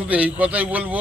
শুধু এই কথাই বলব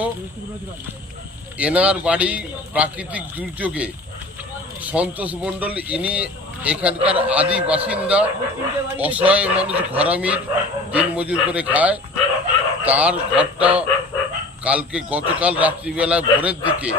এনার বাড়ি প্রাকৃতিক দুর্যোগে সন্তোষ মণ্ডল ইনি এখানকার আদি বাসিন্দা অসহায় মানুষ ঘরামির দিনমজুর করে খায়। তার ঘরটা কালকে গতকাল রাত্রিবেলায় ভোরের দিকে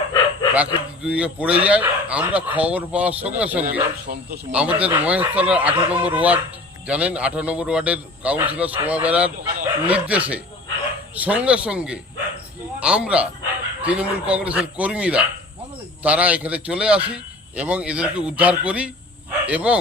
প্রাকৃতিক দুর্যোগে পড়ে যায়। আমরা খবর পাওয়ার সঙ্গে সঙ্গে আমাদের মহেশতলার আঠারো নম্বর ওয়ার্ড জানেন? আঠারো নম্বর ওয়ার্ডের কাউন্সিলর সোমা বেড়ার নির্দেশে সঙ্গে সঙ্গে আমরা তৃণমূল কংগ্রেসের কর্মীরা, তারা এখানে চলে আসি এবং এদেরকে উদ্ধার করি এবং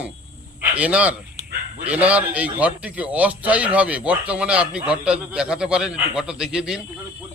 এনার এনার এই ঘরটিকে অস্থায়ীভাবে, বর্তমানে আপনি ঘরটা দেখাতে পারেন, একটু ঘরটা দেখিয়ে দিন।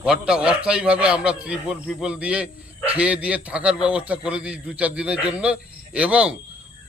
ঘরটা অস্থায়ীভাবে আমরা ত্রিপল ফিপল দিয়ে, খেয়ে দিয়ে থাকার ব্যবস্থা করে দিই দু চার দিনের জন্য এবং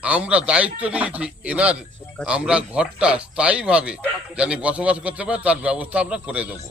আমরা দায়িত্ব নিয়েছি এনার, আমরা ঘরটা স্থায়ীভাবে জানি বসবাস করতে পারে, তার ব্যবস্থা আমরা করে দেবো।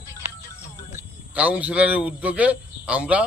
কাউন্সিলরের উদ্যোগে আমরা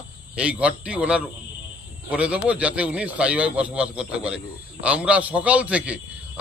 এই ঘরটি ওনার করে দেবো যাতে উনি স্থায়ীভাবে বসবাস করতে পারে। আমরা সকাল থেকে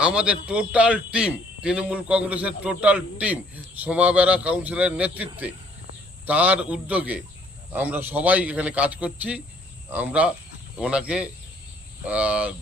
আমাদের টোটাল টিম তৃণমূল কংগ্রেসের টোটাল টিম সোমাবেড়া কাউন্সিলরের নেতৃত্বে তার উদ্যোগে আমরা সবাই এখানে কাজ করছি। আমরা ওনাকে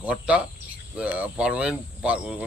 ঘরটা পারমানেন্ট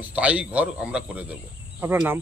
স্থায়ী ঘর আমরা করে দেব। আপনার নাম?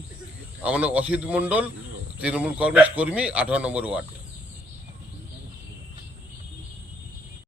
আমার নাম অসিত মণ্ডল তৃণমূল কংগ্রেস কর্মী আঠারো নম্বর ওয়ার্ড।